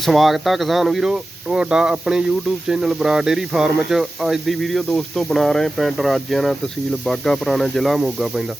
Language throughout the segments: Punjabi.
ਸਵਾਗਤ ਆ ਕਿਸਾਨ ਵੀਰੋ। ਤੁਹਾਡਾ ਆਪਣੇ YouTube ਚੈਨਲ ਬਰਾ ਡੇਰੀ ਫਾਰਮ 'ਚ ਅੱਜ ਦੀ ਵੀਡੀਓ ਦੋਸਤੋ ਬਣਾ ਰਹੇ ਪਿੰਡ ਰਾਜਿਆਣਾ ਤਹਿਸੀਲ ਬਾਗਾ ਪੁਰਾਣਾ ਜ਼ਿਲ੍ਹਾ ਮੋਗਾ ਪੈਂਦਾ।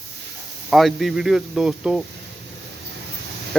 ਅੱਜ ਦੀ ਵੀਡੀਓ 'ਚ ਦੋਸਤੋ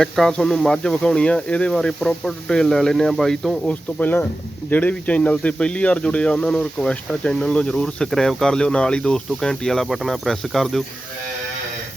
ਇੱਕ ਆ ਤੁਹਾਨੂੰ ਮੱਝ ਵਿਖਾਉਣੀ ਆ, ਇਹਦੇ ਬਾਰੇ ਪ੍ਰੋਪਰ ਡਿਟੇਲ ਲੈ ਲੈਨੇ ਆ ਬਾਈ ਤੋਂ। ਉਸ ਤੋਂ ਪਹਿਲਾਂ ਜਿਹੜੇ ਵੀ ਚੈਨਲ ਤੇ ਪਹਿਲੀ ਵਾਰ ਜੁੜੇ ਆ, ਉਹਨਾਂ ਨੂੰ ਰਿਕੁਐਸਟ ਆ ਚੈਨਲ ਨੂੰ ਜਰੂਰ ਸਬਸਕ੍ਰਾਈਬ ਕਰ ਲਿਓ, ਨਾਲ ਹੀ ਦੋਸਤੋ ਘੰਟੀ ਵਾਲਾ ਬਟਨ ਆ ਪ੍ਰੈਸ ਕਰ ਦਿਓ।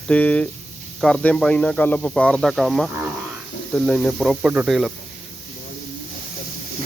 ਤੇ ਕਰਦੇ ਬਾਈ ਨਾਲ ਕੱਲ ਵਪਾਰ ਦਾ ਕੰਮ ਆ, ਤੇ ਲੈਨੇ ਪ੍ਰੋਪਰ ਡਿਟੇਲ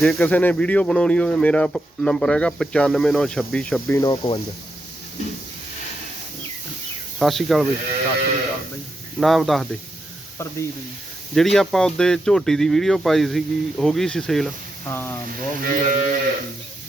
ਜੇ ਕਿਸੇ ਨੇ ਵੀਡੀਓ ਬਣਾਉਣੀ ਹੋਵੇ ਮੇਰਾ ਨੰਬਰ ਹੈਗਾ 9596262951 ਸਤਿ ਸ਼੍ਰੀ ਅਕਾਲ ਬਈ। ਸਤਿ ਸ੍ਰੀ ਅਕਾਲ ਬਾਈ। ਨਾਮ ਦੱਸ ਦੇ। ਪ੍ਰਦੀਪ ਜੀ। ਜਿਹੜੀ ਆਪਾਂ ਉਹਦੇ ਝੋਟੀ ਦੀ ਵੀਡੀਓ ਪਾਈ ਸੀਗੀ ਹੋ ਗਈ ਸੀ ਸੇਲ? ਹਾਂ ਬਹੁਤ ਵਧੀਆ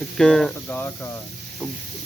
ਇੱਕ ਗਾਹਕ ਆ।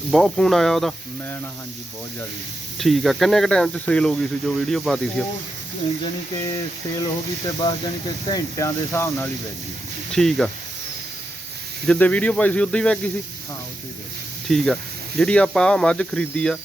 ਬਹੁਤ ਫੋਨ ਆਇਆ ਉਹਦਾ? ਮੈਂ ਨਾ ਹਾਂਜੀ ਬਹੁਤ ਜ਼ਿਆਦਾ। ਠੀਕ ਆ ਕਿੰਨੇ ਕ ਟਾਈਮ 'ਚ ਸੇਲ ਹੋ ਗਈ ਸੀ ਜੋ ਵੀਡੀਓ ਪਾਤੀ ਸੀ? ਉਹ ਜਾਨੀ ਕਿ ਸੇਲ ਹੋ ਗਈ ਤੇ ਬਸ ਜਾਨੀ ਕਿ ਘੰਟਿਆਂ ਦੇ ਹਿਸਾਬ ਨਾਲ ਹੀ ਪੈ ਗਈ। ਠੀਕ ਆ। ਜਿੱਦੇ ਵੀਡੀਓ ਪਾਈ ਸੀ ਉਦੋਂ ਹੀ ਵਗ ਗਈ ਸੀ। ਹਾਂ ਉੱਥੇ ਹੀ ਗਈ। ਠੀਕ ਆ। ਜਿਹੜੀ ਆਪਾਂ ਆਹ ਮੱਝ ਖਰੀਦੀ ਆ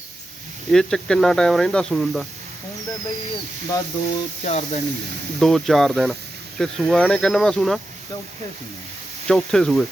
ਇਹ ਚ ਕਿੰਨਾ ਟਾਈਮ ਰਹਿੰਦਾ ਸੂਣ ਦਾ? ਹੁਣ ਦੇ ਬਈ ਬਸ 2-4 ਦਿਨ ਹੀ ਲੱਗੇ 2-4 ਦਿਨ। ਤੇ ਸੂਆ ਨੇ ਕਿੰਨਵਾਂ ਸੂਣਾ? ਚੌਥੇ ਸੀ ਨਾ। ਚੌਥੇ ਸੂਏ।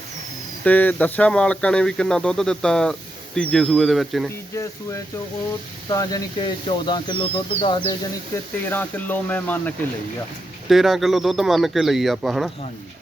ਤੇ ਦੱਸਿਆ ਮਾਲਕਾਂ ਨੇ ਵੀ ਕਿੰਨਾ ਦੁੱਧ ਦਿੱਤਾ ਤੀਜੇ ਸੂਏ ਦੇ ਵਿੱਚ ਇਹਨੇ? ਤੀਜੇ ਸੂਏ ਚ ਉਹ ਤਾਂ ਜਾਨੀ ਕਿ 14 ਕਿਲੋ ਦੁੱਧ ਦੱਸਦੇ ਜਾਨੀ ਕਿ 13 ਕਿਲੋ ਮੈਂ ਮੰਨ ਕੇ ਲਈ ਆ। 13 ਕਿਲੋ ਦੁੱਧ ਮੰਨ ਕੇ ਲਈ ਆਪਾਂ ਹਨਾ? ਹਾਂਜੀ।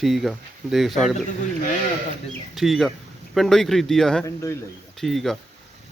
ਠੀਕ ਆ ਦੇਖ ਸਕਦੇ ਕੋਈ ਮੈਂ ਆ ਸਾਡੇ ਤੋਂ। ਠੀਕ ਆ ਪਿੰਡੋਂ ਹੀ ਖਰੀਦੀ ਆ ਹੈ। ਪਿੰਡੋਂ ਹੀ ਲਈ ਆ। ਠੀਕ ਆ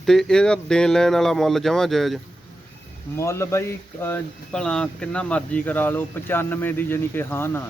ਤੇ ਇਹਦਾ ਦੇਣ ਲੈਣ ਵਾਲਾ ਮੁੱਲ ਜਮਾ ਜਾਇਜ਼? ਮੁੱਲ ਬਾਈ ਅਹ, ਭਲਾ ਕਿੰਨਾ ਮਰਜ਼ੀ ਕਰਾ ਲਓ 95 ਦੀ ਜਾਨੀ ਕਿ ਹਾਂ ਨਾ।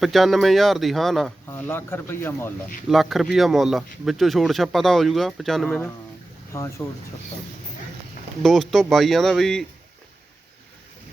95000 ਦੀ ਹਾਂ ਨਾ। ਹਾਂ ਲੱਖ ਰੁਪਈਆ ਮੁੱਲ ਆ। ਲੱਖ ਰੁਪਈਆ ਮੁੱਲ ਆ ਵਿੱਚੋਂ ਛੋੜ ਛਾਪਾ ਤਾਂ ਹੋ ਜਾਊਗਾ 95 ਦਾ। ਹਾਂ, ਹਾਂ ਛੋਟ ਛੱਪਾ। ਦੋਸਤੋ ਬਾਈਆਂ ਦਾ ਵੀ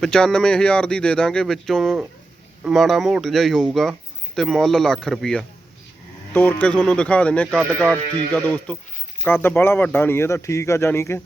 95000 ਦੀ ਦੇ ਦਾਂਗੇ ਵਿੱਚੋਂ ਮਾੜਾ ਮੋਟ ਜਿਹਾ ਹੀ ਹੋਊਗਾ। ਤੇ ਮੁੱਲ ਲੱਖ ਰੁਪਈਆ। ਤੋੜ ਕੇ ਤੁਹਾਨੂੰ ਦਿਖਾ ਦਿੰਨੇ ਕੱਦ ਕਾਟ ਠੀਕ ਆ ਦੋਸਤੋ। ਕੱਦ ਬੜਾ ਵੱਡਾ ਨਹੀਂ ਇਹਦਾ ਠੀਕ ਆ ਜਾਣੀ ਕਿ।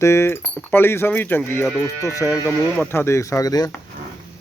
ਤੇ ਪਲੀ ਸਵੀ ਚੰਗੀ ਆ ਦੋਸਤੋ, ਸੈਂਗ ਮੂੰਹ ਮੱਥਾ ਦੇਖ ਸਕਦੇ ਆ।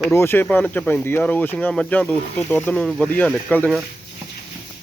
ਰੋਸ਼ੇਪਨ ਚ ਪੈਂਦੀ ਆ, ਰੋਸ਼ੀਆਂ ਮੱਝਾਂ ਦੋਸਤੋ, ਦੁੱਧ ਨੂੰ ਵਧੀਆ ਨਿਕਲਦੀਆਂ।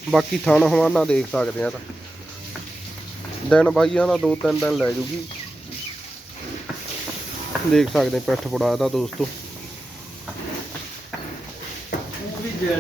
ਬਾਕੀ ਥਣ ਹਵਾਨਾ ਦੇਖ ਸਕਦੇ ਆ ਤਾਂ। ਦਿਨ ਬਾਈਆਂ ਦਾ ਦੋ ਤਿੰਨ ਦਿਨ ਲੈ ਜੂਗੀ। ਦੇਖ ਸਕਦੇ ਪਿੱਠ ਪੜਾ ਦਾ ਦੋਸਤੋ।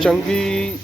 ਚੰਗੀ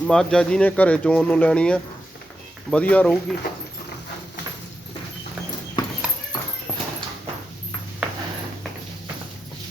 ਮਾਝਾ ਜੀ ਨੇ ਘਰੇ ਚੋਣ ਨੂੰ ਲੈਣੀ ਆ। ਵਧੀਆ ਰਹੂਗੀ।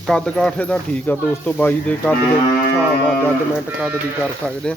ਕੱਦ ਕਾਠੇ ਦਾ ਠੀਕ ਆ ਦੋਸਤੋ, ਬਾਈ ਦੇ ਕੱਦ ਦੇ ਹਿਸਾਬ ਨਾਲ ਜੱਜਮੈਂਟ ਕੱਦ ਦੀ ਕਰ ਸਕਦੇ ਆ।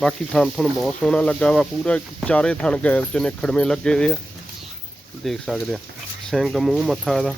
ਬਾਕੀ ਥਣ ਥਣ ਬਹੁਤ ਸੋਹਣਾ ਲੱਗਾ ਵਾ, ਪੂਰਾ ਚਾਰੇ ਥਣ ਗੈਪ ਚ ਨਿਖੜਵੇਂ ਲੱਗੇ ਹੋਏ ਆ। ਦੇਖ ਸਕਦੇ ਆ, ਸਿੰਘ ਮੂੰਹ ਮੱਥਾ ਦਾ।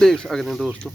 ਦੇਖ ਸਕਦੇ ਆ ਦੋਸਤੋ।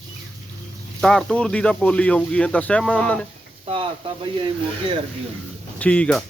ਧਾਰ ਧੂਰ ਦੀ ਤਾਂ ਪੋਲੀ ਹੋਊਗੀ ਇਹ ਦੱਸਿਆ ਮੈਂ ਉਹਨਾਂ ਨੇ? ਧਾਰ ਤਾਂ ਬਈ ਐ ਮੋਗੇ ਵਰਗੀ ਹੁੰਦੀ ਠੀਕ ਆ।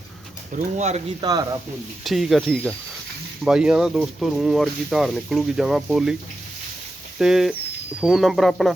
ਰੂਹ ਵਰਗੀ ਧਾਰ ਆ ਪੋਲੀ। ਠੀਕ ਆ ਠੀਕ ਆ। ਬਾਈਆਂ ਦਾ ਦੋਸਤੋ ਰੂਹ ਵਰਗੀ ਧਾਰ ਨਿਕਲੂਗੀ ਜਮਾ ਪੋਲੀ। ਤੇ ਫੋਨ ਨੰਬਰ ਆਪਣਾ?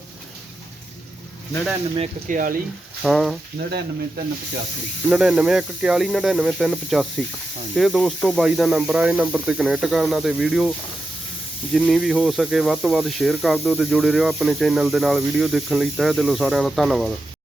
99141 ਹਾਂ। 99385 99141 99385 ਹਾਂਜੀ। ਇਹ ਦੋਸਤੋ ਬਾਈ ਦਾ ਨੰਬਰ ਆ ਇਹ ਨੰਬਰ ਤੇ ਕਨੈਕਟ ਕਰਨਾ ਤੇ ਵੀਡੀਓ ਜਿੰਨੀ ਵੀ ਹੋ ਸਕੇ ਵੱਧ ਤੋਂ ਵੱਧ ਸ਼ੇਅਰ ਕਰ ਦਿਓ ਤੇ ਜੁੜੇ ਰਹੋ ਆਪਣੇ ਚੈਨਲ ਦੇ ਨਾਲ ਵੀਡੀਓ ਦੇਖਣ ਲਈ ਤਹਿ ਦਿਲੋਂ ਸਾਰਿਆਂ ਦਾ ਧੰਨਵਾਦ।